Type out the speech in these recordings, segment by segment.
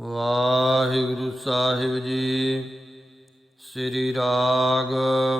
ਵਾਹਿਗੁਰੂ ਸਾਹਿਬ ਜੀ, ਸ੍ਰੀ ਰਾਗ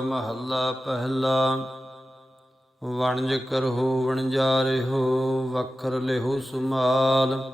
ਮਹੱਲਾ ਪਹਿਲਾ। ਵਣਜ ਕਰਹੁ ਵਣਜਾਰਿਹੁ ਵਖਰ ਲਿਹੁ ਸੁਮਾਲ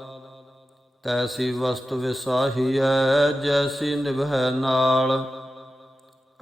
ਤੈਸੀ ਵਸਤ ਵਿਸਾਹੀਐ, ਜੈਸੀ ਨਿਭੈ ਨਾਲ।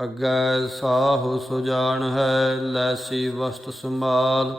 ਅੱਗੇ ਸਾਹੁ ਸੁਜਾਨ ਹੈ ਲੈਸੀ ਵਸਤ ਸੁਮਾਲ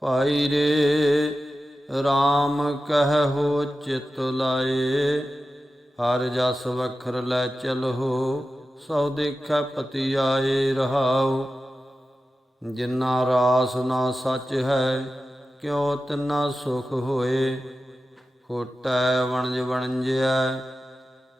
ਭਾਈ ਰੇ RAM ਕਹਿਓ ਚਿਤ ਲਾਏ, ਹਰ ਜਸ ਵਖਰ ਲੈ ਚਲਹੁ, ਸੋ ਦੇਖੈ ਪਤੀ ਆਏ ਰਹਾਉ। ਜਿਨਾ ਰਾਸ ਨਾ ਸੱਚ ਹੈ, ਕਿਉ ਤਿਨਾ ਸੁਖ ਹੋਏ। ਖੋਟੈ ਵਣਜ ਵਣਜਿਆ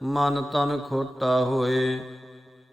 ਮਨ ਤਨ ਖੋਟਾ ਹੋਏ।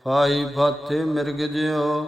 ਫਾਈ ਫਾਥੇ ਮਿਰਗ ਜਿਉ,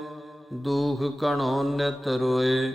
ਦੁਖ ਕਣੋ ਨਿਤ ਰੋਏ।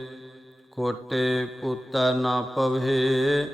ਖੋਟੇ ਪੁੱਤੈ ਨਾ ਪਵੇ,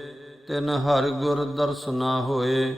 ਤਿਨ ਹਰ ਗੁਰ ਦਰਸਨਾ ਹੋਏ।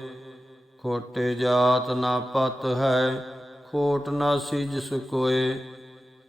ਖੋਟੇ ਜਾਤ ਨਾ ਪਤ ਹੈ, ਖੋਟ ਨਾ ਸਿਜ ਕੋਏ।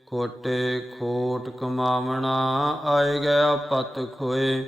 ਖੋਟੇ ਖੋਟ ਕਮਾਵਣਾ ਆਏ ਗਿਆ ਪਤ ਖੋਏ।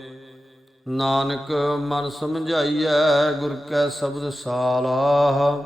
ਨਾਨਕ ਮਨ ਸਮਝਾਈਐ, ਗੁਰ ਕੈ ਸ਼ਬਦ ਸਾਲਾਹ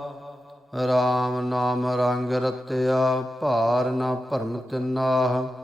RAM ਨਾਮ ਰੰਗ ਰਤਿਆ, ਭਾਰ ਨਾ ਭਰਮ ਤਿਨਾਹ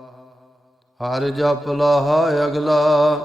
ਹਰ ਜਪ ਲਾਹਾ ਅਗਲਾ,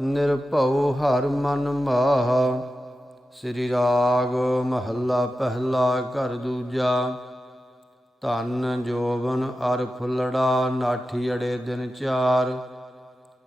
ਨਿਰਭਉ ਹਰ ਮਨ ਮਾਹ। ਸ੍ਰੀ ਰਾਗ ਮਹੱਲਾ ਪਹਿਲਾ ਘਰ ਦੂਜਾ, ਧਨ ਜੋਬਨ ਅਰ ਫੁੱਲੜਾ ਨਾਠੀ ਅੜੇ ਦਿਨ ਚਾਰ।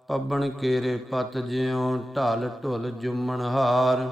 ਪੱਬਣ ਕੇਰੇ ਪਤ ਜਿਉ ਢਲ ਢੁਲ ਜੁਮਣ ਹਾਰ।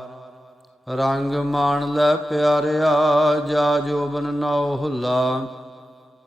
ਰੰਗ ਮਾਣ ਲੈ ਪਿਆਰਿਆ, ਜਾ ਜੋਬਨ ਨਾਉ ਹੁਲਾ।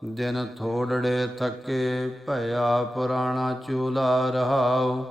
ਦਿਨ ਥੋੜੜੇ ਥੱਕੇ ਭਇਆ ਪੁਰਾਣਾ ਚੂਲਾ ਰਹਾਉ,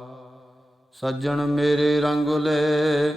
ਸੱਜਣ ਮੇਰੇ ਰੰਗੁਲੇ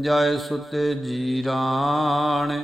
ਜਾਏ ਸੁਤੇ ਜੀਰਾਣ।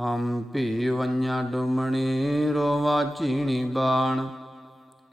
ਹਮ ਭੀ ਵੰਨਿਆ ਡੁਮਣੀ ਰੋਵਾ ਚੀਣੀ ਬਾਣ।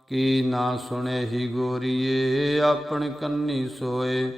ਕੀ ਨਾ ਸੁਣੇ ਹੀ ਗੋਰੀਏ, ਆਪਣ ਕੰਨੀ ਸੋਏ।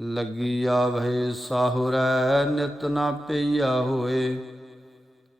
ਲੱਗੀ ਆਵੇ ਸਾਹੁਰੈ, ਨਿਤ ਨਾ ਪਈਆ ਹੋਏ।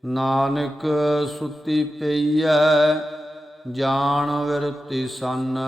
ਨਾਨਕ ਸੁਤੀ ਪਈਐ, ਜਾਣ ਵਿਰਤੀ ਸੰਨ।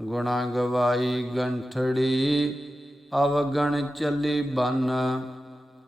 ਗੁਣਾ ਗਵਾਈ ਗੰਠੜੀ, ਅਵਗਣ ਚੱਲੀ ਬੰਨ।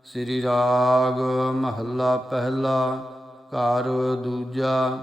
ਸ੍ਰੀ ਰਾਗ ਮਹੱਲਾ ਪਹਿਲਾ, ਘਰ ਦੂਜਾ,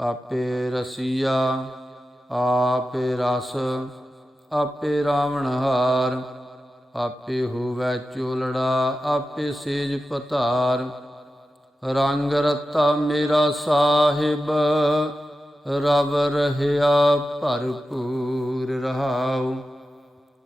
ਆਪੇ ਰਸੀਆ, ਆਪੇ ਰਸ, ਆਪੇ ਰਾਵਣ ਹਾਰ। ਆਪੇ ਹੋਵੇ ਚੋਲੜਾ, ਆਪੇ ਸੇਜ ਪਤਾਰ। ਰੰਗ ਰਤਾ ਮੇਰਾ ਸਾਹਿਬ, ਰਵ ਰਹਿਆ ਭਰਪੂਰ ਰਹਾਉ।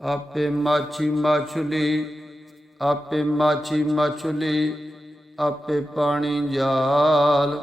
ਆਪੇ ਮਾਛੀ ਮਾਛੁਲੀ, ਆਪੇ ਮਾਛੀ ਮਾਛੁਲੀ, ਆਪੇ ਪਾਣੀ ਜਾਲ,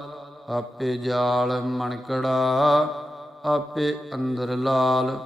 ਆਪੇ ਜਾਲ ਮਣਕੜਾ, ਆਪੇ ਅੰਦਰ ਲਾਲ,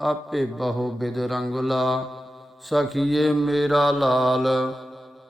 ਆਪੇ ਬਹੁ ਬਿਦ ਰੰਗਲਾ। ਸਖੀਏ ਮੇਰਾ ਲਾਲ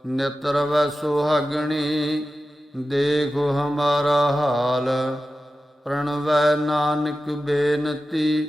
ਨਿਤਰ ਵੈ ਸੁਹਾਗਣੀ ਦੇਖੋ ਹਮਾਰਾ ਹਾਲ। ਪ੍ਰਣਵੈ ਨਾਨਕ ਬੇਨਤੀ,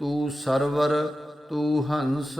ਤੂੰ ਸਰਵਰ, ਤੂੰ ਹੰਸ।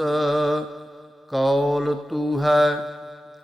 ਕੌਲ ਤੂੰ ਹੈ,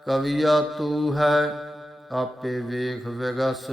ਕਵੀਆ ਤੂੰ ਹੈ, ਆਪੇ ਵੇਖ ਵਿਗਸ।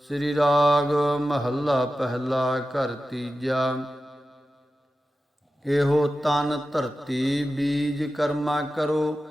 ਸ੍ਰੀ ਰਾਗ ਮਹੱਲਾ ਪਹਿਲਾ ਘਰ ਤੀਜਾ। ਇਹੋ ਤਨ ਧਰਤੀ ਬੀਜ ਕਰਮਾ ਕਰੋ,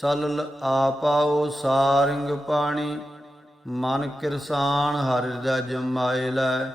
ਸਲਲ ਆਪਾਓ ਸਾਰਿੰਗ ਪਾਣੀ। ਮਨ ਕਿਰਸਾਨ ਹਰਿ ਦਾ ਜਮਾਏ ਲੈ,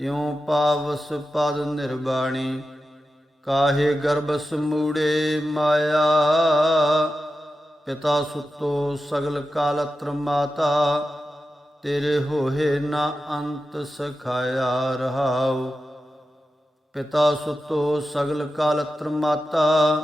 ਇਉ ਪਾਵਸ ਪਦ ਨਿਰਬਾਣੀ, ਕਾਹੇ ਗਰਭ ਸਮੂੜੇ ਮਾਇਆ। ਪਿਤਾ ਸੁਤੋ ਸਗਲ ਕਾਲਤਰ ਮਾਤਾ, ਤੇਰੇ ਹੋਏ ਨਾ ਅੰਤ ਸਖਾਇਆ ਰਹਾਉ। ਪਿਤਾ ਸੁਤੋ ਸਗਲ ਕਾਲਤਰ ਮਾਤਾ,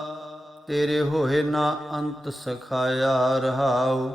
ਤੇਰੇ ਹੋਏ ਨਾ ਅੰਤ ਸਖਾਇਆ ਰਹਾਉ।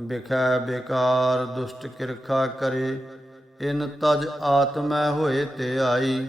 ਬਿਖੈ ਬੇਕਾਰ ਦੁਸ਼ਟ ਕਿਰਖਾ ਕਰੇ, ਇਨ ਤਜ ਆਤਮੈ ਹੋਏ ਤੇ ਆਈ।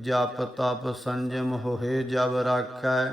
ਜਪ ਤਪ ਸੰਜਮ ਹੋਏ ਜਬ ਰਾਖੈ,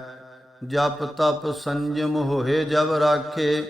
ਜਪ ਤਪ ਸੰਜਮ ਹੋਏ ਜਬ ਰਾਖੇ।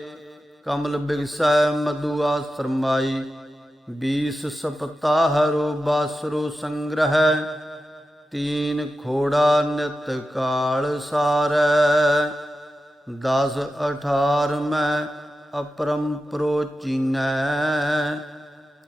ਕਮਲ ਬਿਗਸੈ ਮਧੂ ਆਸਰਮਾਈ 20 ਸਪਤਾਹਰੋ ਬਾਸਰੋ ਸੰਗ੍ਰਹਿ। ਤੀਨ ਖੋੜਾ ਨਿਤ ਕਾਲ ਸਾਰੈ 10 18 ਮੈਂ ਅਪਰੰਪਰੋ ਚੀਨੈ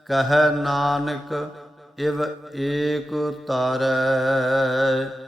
ਕਹੈ ਨਾਨਕ ਇਵ ਏਕ ਤਾਰੈ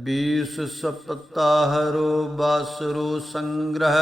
बीस सप्ताहरो बासरो संग्रह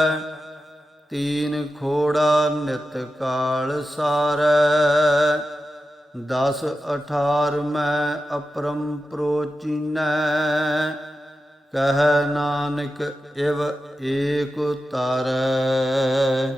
ਤੀਨ ਖੋੜਾ ਨਿਤ ਕਾਲ ਸਾਰੈ ਦਸ ਅਠਾਰ ਮੈਂ ਅਪਰਮ ਪ੍ਰੋਚੀਨੈ ਕਹਿ ਨਾਨਕ ਇਵ ਏਕ ਤਾਰੈ।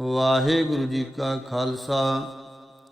ਵਾਹਿਗੁਰੂ ਜੀ ਕਾ ਖਾਲਸਾ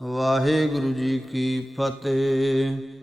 ਵਾਹਿਗੁਰੂ ਜੀ ਕੀ ਫਤਿਹ।